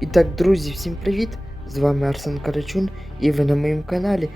І так, друзі, всім привіт! З вами Арсен Карачун і ви на моєму каналі.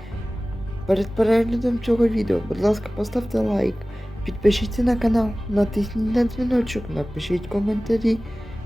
Перед переглядом цього відео, будь ласка, поставте лайк, підпишіться на канал, натисніть на дзвіночок, напишіть коментарі.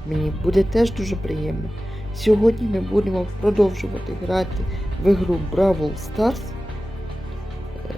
Мені буде теж дуже приємно. Сьогодні ми будемо продовжувати грати в ігру Бравл Stars. Е,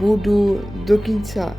Буду до кінця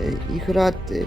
е, грати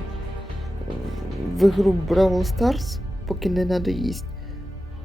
в ігру Бравл Stars, поки не надоїсть.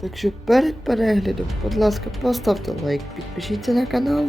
Так що перед переглядом, будь ласка, поставте лайк, підпишіться на канал,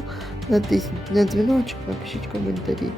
натисніть на дзвіночок, напишіть коментарі.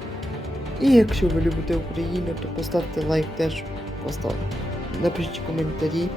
І якщо ви любите Україну, то поставте лайк теж поставте. Напишіть коментарі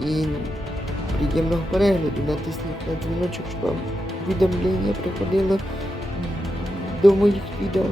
і приємного перегляду, натисніть на дзвіночок, щоб повідомлення приходило до моїх відео.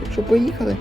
Так що поїхали.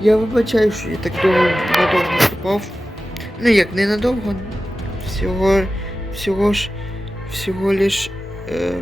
Я вибачаю, що я так довго надовго пропав. Ну як не надовго. Всього всього ж всього лиш е,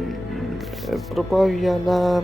пропав я на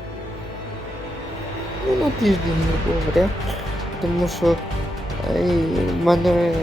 ну, на тиждень, грубо говоря. Тому що е, в мене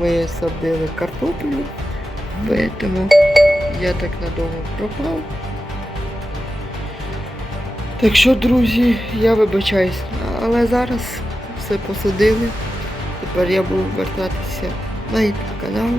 ми садили картоплю, тому я так надовго пропав. Так що, друзі, я вибачаюсь, але зараз все посадили. Тепер я буду вертатися на YouTube канал.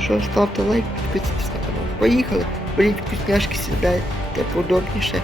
Що ставте лайк, підписуйтесь на канал. Поїхали! Беріть вкусняшки, сідайте подобніше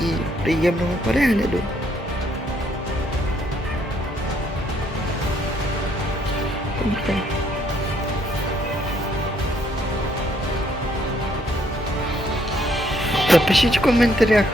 і приємного перегляду. Напишіть в коментарях.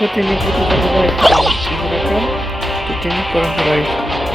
Якщо ти не будеш забивати ігрокам, то ти не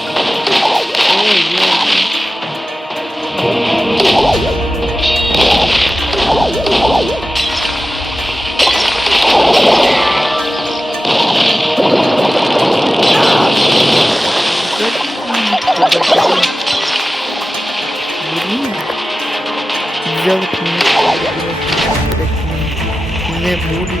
не будет?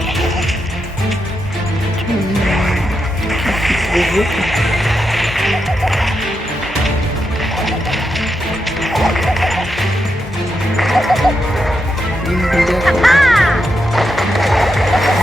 Бляха.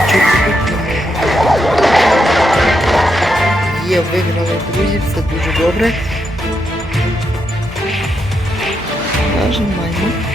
Нічого купити. Є, виграли друзі, все дуже добре. Нажимаємо.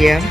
Є.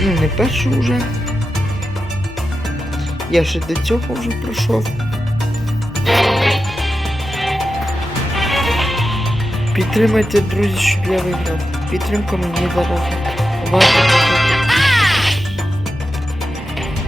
Ну, не першу вже. Я ще до цього вже пройшов. Підтримайте, друзі, щоб я виграв. Підтримка мені зараз важко.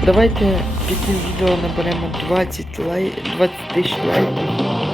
Давайте під цим відео наберемо 20 лай... 20 тисяч лайків.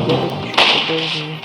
Я виключу продовження.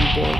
Відео.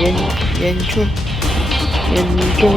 Я, не Yençu. Yençu.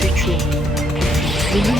Pichu. Pichu.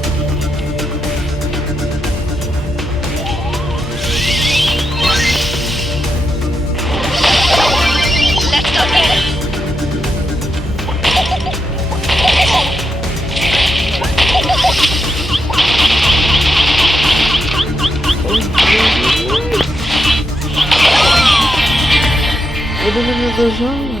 Програла.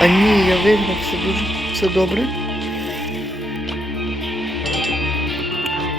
А ні, я виграв, все дуже все добре.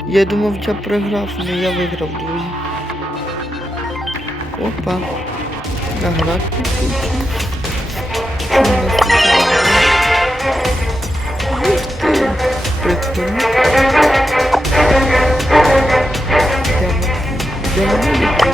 Я думав, я програв, але я виграв, друзі. Опа. Наград підключив. Що у нас тут за награда? Ух ти, прикольно. Йдемо. Йдемо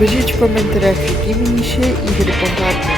Напишіть в коментарях, які мені ще ігри пограти.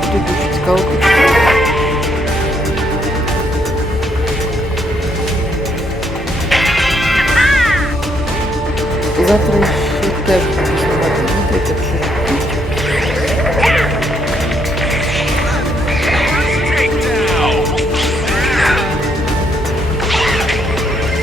Буде дуже цікаво почитати. Завтра ще теж буду знімати відео, так що ждіть.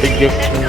Так як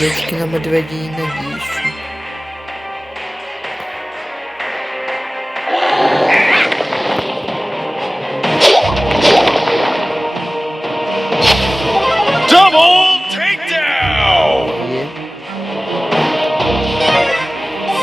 Я тільки на медведі і надіюсь. що- Double takedown! Є.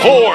Four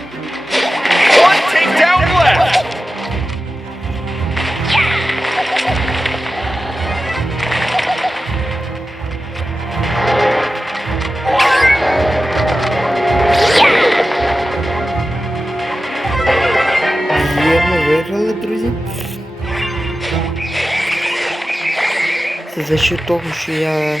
Це за счет того, що я е,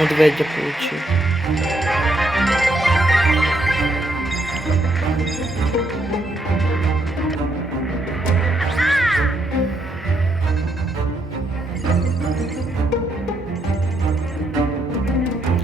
медведя получив.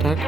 Так.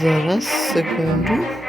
Зараз, секунду.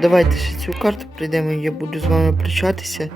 Давайте ще цю карту прийдемо, я буду з вами прощатися.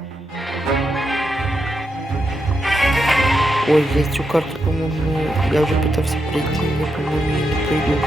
Ой, я цю карту, по-моєму, я вже питався прийти, я, по-моєму, її не прийду.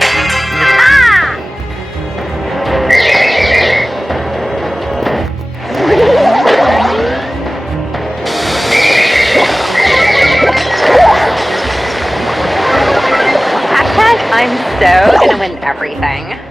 I'm so gonna win everything.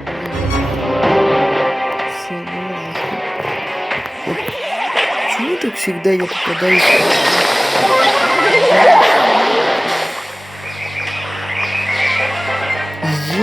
Так всегда я попадаю?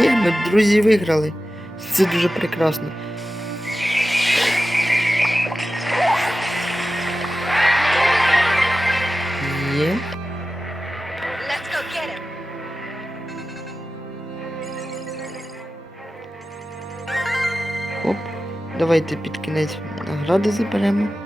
Є, ми друзі виграли. Це дуже прекрасно. Є. Оп. Давайте під кінець награди заберемо.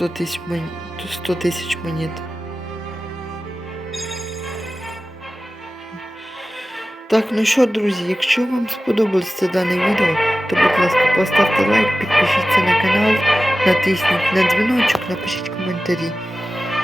100 тисяч монет. 100 тисяч монет. Так, ну що, друзі, якщо вам сподобалось це дане відео, то будь ласка, поставте лайк, підпишіться на канал, натисніть на дзвіночок, напишіть коментарі.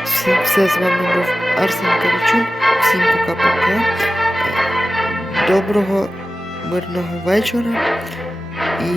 Все, все з вами був Арсен Кавичун. Всім пока-пока. Доброго мирного вечора і,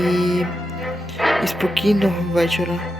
і спокійного вечора.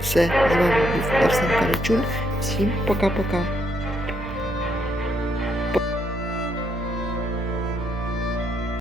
Все, з вами був Арсен Карачун. Всім пока-пока.